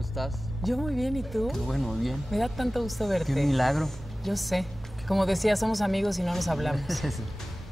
¿Cómo estás? Yo muy bien, ¿y tú? bueno, bien. Me da tanto gusto verte. Qué milagro. Yo sé. Como decía, somos amigos y no nos hablamos.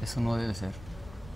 Eso no debe ser.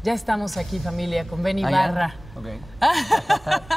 Ya estamos aquí, familia, con Benny Barra.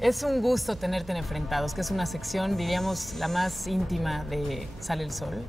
es un gusto tenerte en Enfrentados, que es una sección, diríamos, la más íntima de Sale el Sol,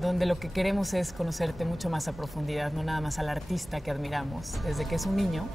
donde lo que queremos es conocerte mucho más a profundidad, no nada más al artista que admiramos desde que es un niño,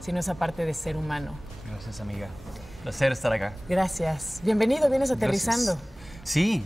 sino esa parte de ser humano. Gracias, amiga. Placer estar acá. Gracias. Bienvenido, vienes aterrizando. Sí,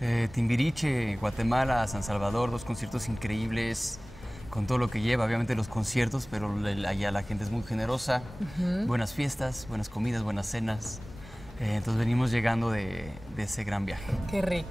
eh, Timbiriche, Guatemala, San Salvador, dos conciertos increíbles con todo lo que lleva, obviamente los conciertos, pero allá la gente es muy generosa, buenas fiestas, buenas comidas, buenas cenas. Eh, entonces venimos llegando de, ese gran viaje. Qué rico.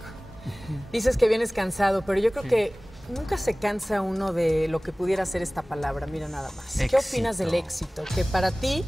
Dices que vienes cansado, pero yo creo que nunca se cansa uno de lo que pudiera ser esta palabra, mira nada más. ¿Qué opinas del éxito? Que para ti,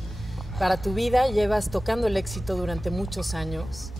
para tu vida, llevas tocando el éxito durante muchos años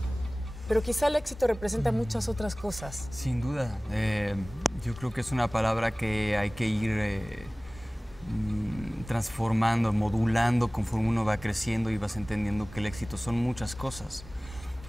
pero quizá el éxito representa muchas otras cosas. Sin duda. Eh, yo creo que es una palabra que hay que ir eh, mm, transformando, modulando conforme uno va creciendo y vas entendiendo que el éxito son muchas cosas.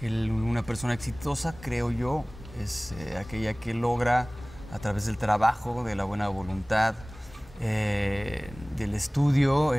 una persona exitosa, creo yo, es eh, aquella que logra a través del trabajo, de la buena voluntad, del estudio,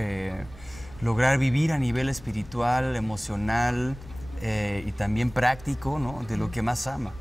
lograr vivir a nivel espiritual, emocional, eh, y también práctico ¿no? de lo que más ama.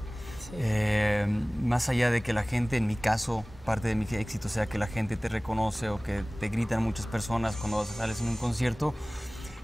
Eh, más allá de que la gente, en mi caso, parte de mi éxito sea que la gente te reconoce o que te gritan muchas personas cuando sales en un concierto,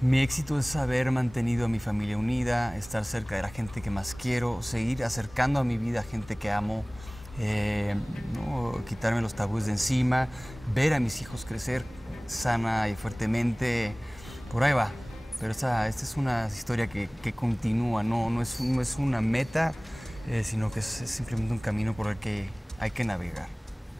mi éxito es haber mantenido a mi familia unida, estar cerca de la gente que más quiero, seguir acercando a mi vida a gente que amo, eh, quitarme los tabúes de encima, ver a mis hijos crecer sana y fuertemente. Por ahí va, pero esta, esta es una historia que, continúa, no, no, es, no es una meta, eh, sino que es, simplemente un camino por el que hay que navegar.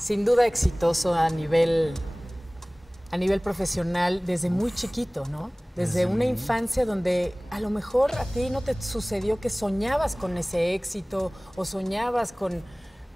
Sin duda exitoso a nivel, a nivel profesional desde muy chiquito, ¿no? Desde, una infancia donde a lo mejor a ti no te sucedió que soñabas con ese éxito o soñabas con,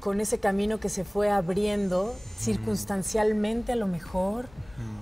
con ese camino que se fue abriendo circunstancialmente a lo mejor.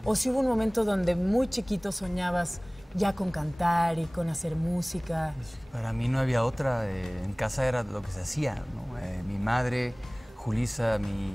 ¿O si hubo un momento donde muy chiquito soñabas ya con cantar y con hacer música? Para mí no había otra. Eh, en casa era lo que se hacía. Eh, mi madre, Julisa, mi,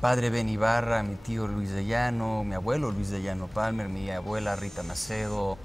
padre Ben Ibarra, mi tío Luis de Llano, mi abuelo Luis de Llano Palmer, mi abuela Rita Macedo,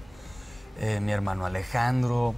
eh, mi hermano Alejandro.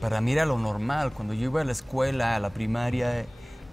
Para mí era lo normal. Cuando yo iba a la escuela, a la primaria,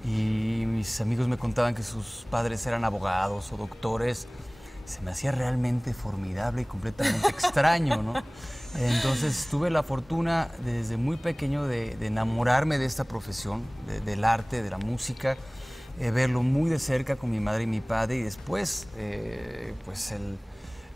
y mis amigos me contaban que sus padres eran abogados o doctores, se me hacía realmente formidable y completamente extraño, ¿no? Entonces tuve la fortuna desde muy pequeño de, enamorarme de esta profesión, del arte, de la música, eh, verlo muy de cerca con mi madre y mi padre y después, eh, pues el,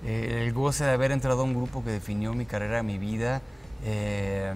el, goce de haber entrado a un grupo que definió mi carrera, mi vida, eh,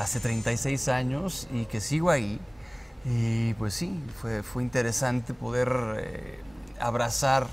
hace 36 años y que sigo ahí. Y pues sí, fue, fue interesante poder abrazar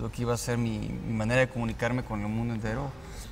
lo que iba a ser mi, manera de comunicarme con el mundo entero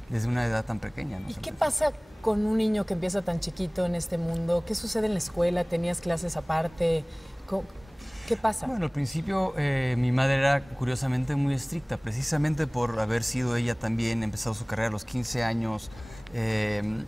desde una edad tan pequeña. ¿Y qué pasa con un niño que empieza tan chiquito en este mundo? ¿Qué sucede en la escuela? ¿Tenías clases aparte? ¿Qué pasa? Bueno, al principio eh, mi madre era curiosamente muy estricta, precisamente por haber sido ella también, empezado su carrera a los 15 años. Eh,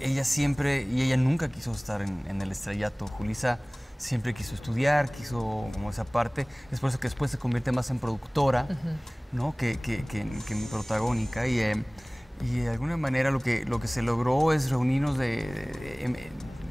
ella siempre, y ella nunca quiso estar en, en el estrellato. Julisa siempre quiso estudiar, quiso como esa parte. Es por eso que después se convierte más en productora, ¿no? Que, que, que, en protagónica. Y, eh, y, de alguna manera lo que, lo que se logró es reunirnos, de, em,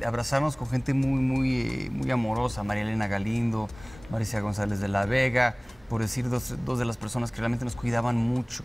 abrazarnos con gente muy, muy, muy amorosa. María Elena Galindo, Maricia González de la Vega, por decir dos, dos de las personas que realmente nos cuidaban mucho.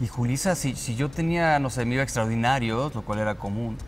Y Julisa, si, si yo tenía, no sé, me iba extraordinarios, lo cual era común,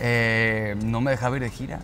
eh, no me dejaba ir de gira.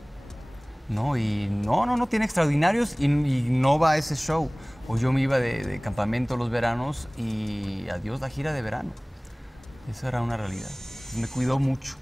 ¿no? Y no, no, no tiene extraordinarios y, no va a ese show. O yo me iba de, campamento los veranos y adiós la gira de verano. Esa era una realidad. Me cuidó mucho.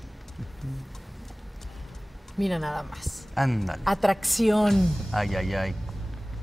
Mira nada más. Ándale. Atracción. Ay, ay, ay.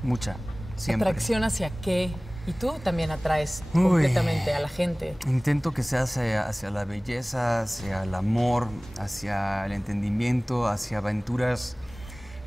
Mucha. Siempre. ¿Atracción hacia qué? Y tú también atraes completamente a la gente. Intento que sea hacia, hacia, la belleza, hacia el amor, hacia el entendimiento, hacia aventuras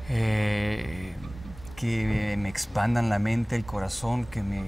eh, que me expandan la mente, el corazón, que me,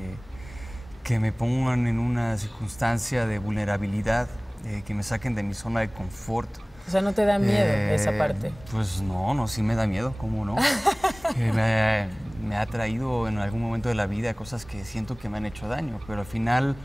que me pongan en una circunstancia de vulnerabilidad eh, que me saquen de mi zona de confort. O sea, ¿no te da miedo esa parte? Pues no, no, sí me da miedo, ¿cómo no? me, me, ha traído en algún momento de la vida cosas que siento que me han hecho daño, pero al final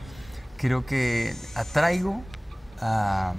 creo que atraigo a,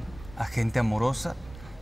gente amorosa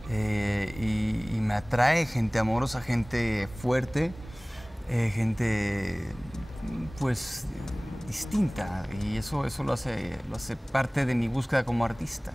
y, y, me atrae gente amorosa, gente fuerte, gente pues distinta y eso, eso lo, hace, lo hace parte de mi búsqueda como artista.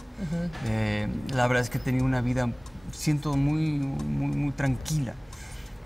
Eh, la verdad es que he tenido una vida, siento muy, muy, muy tranquila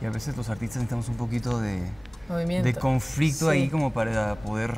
y a veces los artistas necesitamos un poquito de, de conflicto ahí como para poder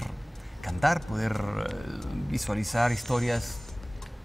cantar, poder eh, visualizar historias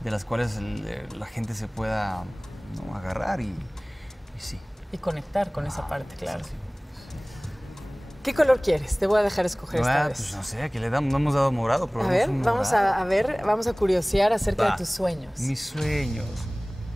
de las cuales eh, la gente se pueda agarrar y, sí. Y conectar con esa ah, parte, claro. ¿Qué color quieres? Te voy a dejar escoger esta ah, vez. Pues no sé, que le damos, no hemos dado morado, pero A ver, vamos a, ver, vamos a curiosear acerca de tus sueños. Mis sueños.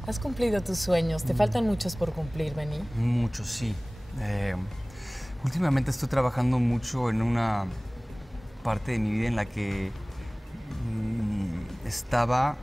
¿Has cumplido tus sueños? ¿Te mm. faltan muchos por cumplir, Beni? Muchos, sí. Eh, últimamente estoy trabajando mucho en una parte de mi vida en la que mm, estaba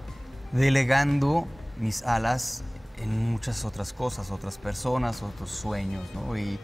delegando mis alas en muchas otras cosas, otras personas, otros sueños, ¿no? Y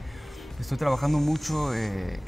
Estoy trabajando mucho eh,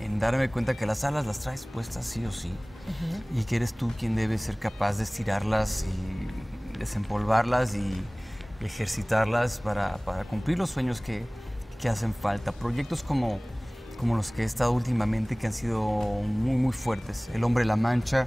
en, darme cuenta que las alas las traes puestas sí o sí y que eres tú quien debe ser capaz de estirarlas y desempolvarlas y ejercitarlas para, cumplir los sueños que, hacen falta. Proyectos como, como los que he estado últimamente que han sido muy, muy fuertes. El Hombre La Mancha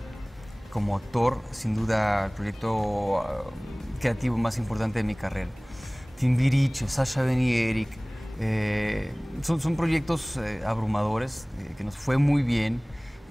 como actor, sin duda el proyecto ah, creativo más importante de mi carrera. Timbiriche, Sasha Beni Eric, eh, son, proyectos eh, abrumadores, eh, que nos fue muy bien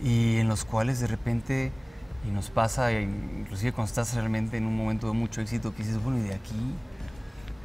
y en los cuales de repente, nos pasa, inclusive cuando estás realmente en un momento de mucho éxito, que dices, bueno, ¿y de aquí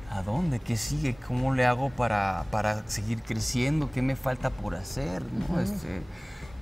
a dónde? ¿Qué sigue? ¿Cómo le hago para, para seguir creciendo? ¿Qué me falta por hacer? Este,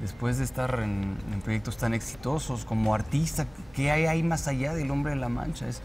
después de estar en, proyectos tan exitosos como artista, ¿qué hay ahí más allá del hombre de la mancha? Es,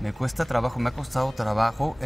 me cuesta trabajo, me ha costado trabajo.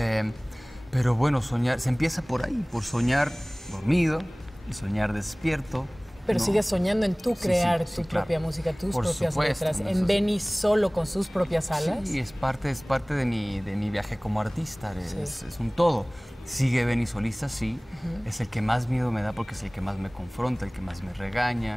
Pero bueno, soñar, se empieza por ahí, por soñar dormido y soñar despierto. Pero sigues soñando en tú crear tu propia música, tus propias letras, en Benny solo con sus propias alas. Sí, es parte, es parte de mi, de mi viaje como artista, es, un todo. Sigue Benny solista, sí, es el que más miedo me da porque es el que más me confronta, el que más me regaña,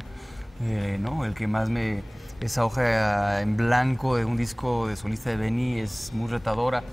eh, ¿no? el que más me... Esa hoja en blanco de un disco de solista de Benny es muy retadora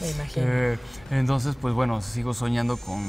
Me imagino. Eh, entonces, pues bueno, sigo soñando con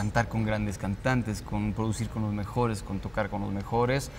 cantar con grandes cantantes, con producir con los mejores, con tocar con los mejores.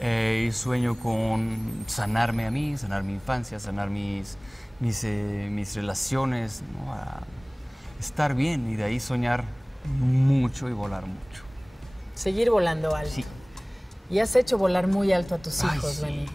Eh, y sueño con sanarme a mí, sanar mi infancia, sanar mis, mis, eh, mis relaciones, estar bien y de ahí soñar mucho y volar mucho. Seguir volando alto. Sí. Y has hecho volar muy alto a tus hijos, Benny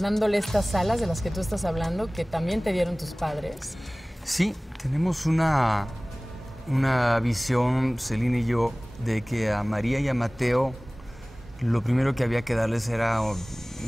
dándole estas alas de las que tú estás hablando, que también te dieron tus padres. Sí, tenemos una, una visión, Celine y yo, de que a María y a Mateo lo primero que había que darles era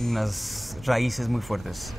unas raíces muy fuertes.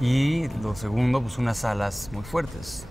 Y lo segundo, pues unas alas muy fuertes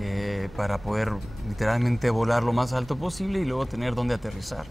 eh, para poder literalmente volar lo más alto posible y luego tener dónde aterrizar.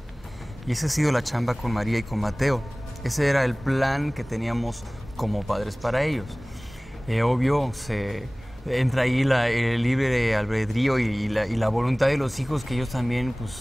Y esa ha sido la chamba con María y con Mateo. Ese era el plan que teníamos como padres para ellos. Eh, obvio, se entra ahí el libre albedrío y, la, voluntad de los hijos, que ellos también pues,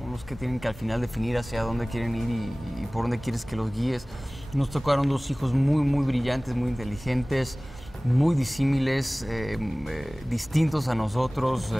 son los que tienen que al final definir hacia dónde quieren ir y, por dónde quieres que los guíes. Nos tocaron dos hijos muy, muy brillantes, muy inteligentes, muy disímiles, eh, eh, distintos a nosotros.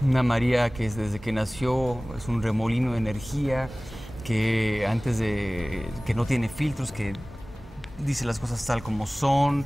una María que desde que nació es un remolino de energía, que antes de que no tiene filtros, que dice las cosas tal como son,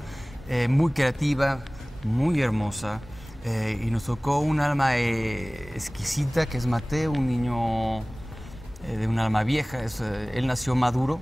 eh, muy creativa, muy hermosa. Eh, y nos tocó un alma eh, exquisita que es Mateo, un niño de un alma vieja. él nació maduro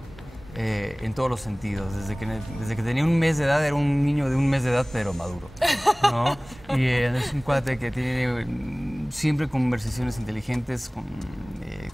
en todos los sentidos. Desde que, desde que tenía un mes de edad era un niño de un mes de edad, pero maduro. y es un cuate que tiene mm, siempre conversaciones inteligentes con,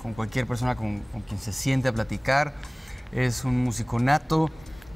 con cualquier persona con, con, quien se siente a platicar. Es un músico nato.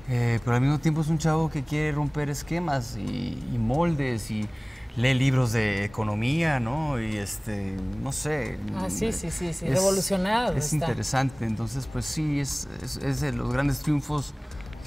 Eh, pero al mismo tiempo es un chavo que quiere romper esquemas y, moldes y lee libros de economía, ¿no? Y este, no sé. Ah, sí, sí, sí, sí. revolucionado. Es interesante. Entonces, pues sí, es, es, de los grandes triunfos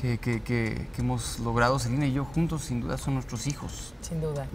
que, hemos logrado, Selina y yo juntos, sin duda son nuestros hijos. Sin duda.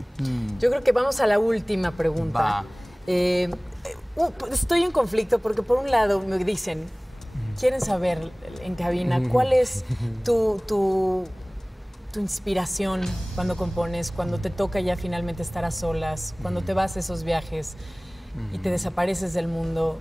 Yo creo que vamos a la última pregunta. Eh, uh, estoy en conflicto porque por un lado me dicen, quieren saber en cabina cuál es tu, tu, tu, inspiración cuando compones, cuando te toca ya finalmente estar a solas, cuando te vas a esos viajes y te desapareces del mundo.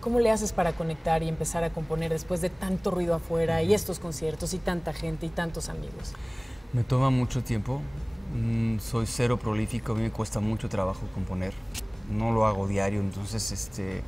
¿Cómo le haces para conectar y empezar a componer después de tanto ruido afuera y estos conciertos y tanta gente y tantos amigos? Me toma mucho tiempo. Mm, soy cero prolífico, a mí me cuesta mucho trabajo componer. No lo hago diario, entonces este,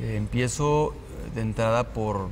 eh, empiezo de entrada por,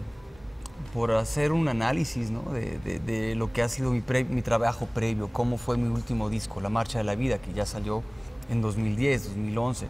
por hacer un análisis de, de, lo que ha sido mi, trabajo previo, cómo fue mi último disco, La Marcha de la Vida, que ya salió en 2010, 2011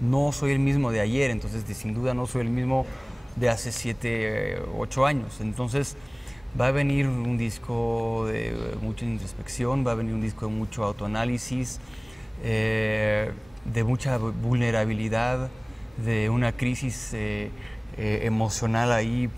no soy el mismo de ayer, entonces sin duda no soy el mismo de hace 7, 8 años. Entonces va a venir un disco de mucha introspección, va a venir un disco de mucho autoanálisis, eh, de mucha vulnerabilidad, de una crisis eh, eh, emocional ahí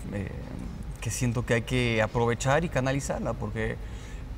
que siento que hay que aprovechar y canalizarla, porque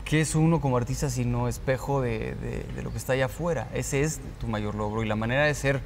¿qué es uno como artista sino espejo de, de lo que está allá afuera? Ese es tu mayor logro y la manera de ser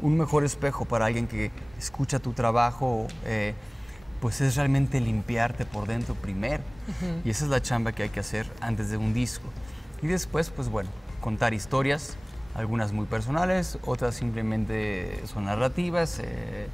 un mejor espejo para alguien que escucha tu trabajo, eh, pues es realmente limpiarte por dentro primero. Y esa es la chamba que hay que hacer antes de un disco. Y después, pues bueno, contar historias, algunas muy personales, otras simplemente son narrativas, eh,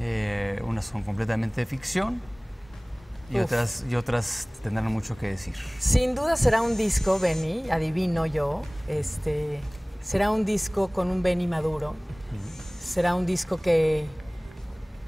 eh, unas son completamente de ficción. Y otras, y otras tendrán mucho que decir. Sin duda será un disco, Benny, adivino yo. Este, será un disco con un Benny maduro será un disco que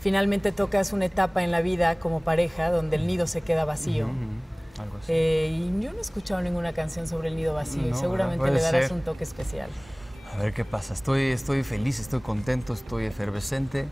finalmente tocas una etapa en la vida como pareja donde el nido se queda vacío. Eh, y yo no he escuchado ninguna canción sobre el nido vacío y seguramente le darás un toque especial. A ver qué pasa. Estoy, estoy feliz, estoy contento, estoy efervescente.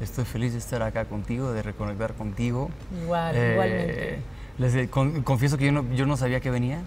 Estoy feliz de estar acá contigo, de reconectar contigo. Igual, eh, igualmente. Les confieso que yo no, yo no sabía que venía.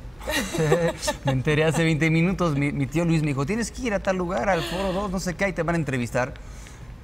me enteré hace 20 minutos. Mi, tío Luis me dijo, tienes que ir a tal lugar, al Foro 2, no sé qué, y te van a entrevistar.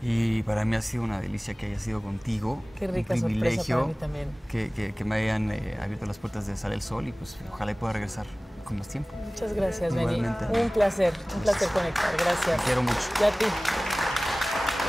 Y para mí ha sido una delicia que haya sido contigo. Qué rica un privilegio para mí también. Que, me hayan eh, abierto las puertas de Sal el Sol y pues ojalá y pueda regresar con más tiempo. Muchas gracias, Benny. Un placer, un placer conectar. Gracias. Te quiero mucho. Y a ti.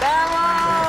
¡Vamos!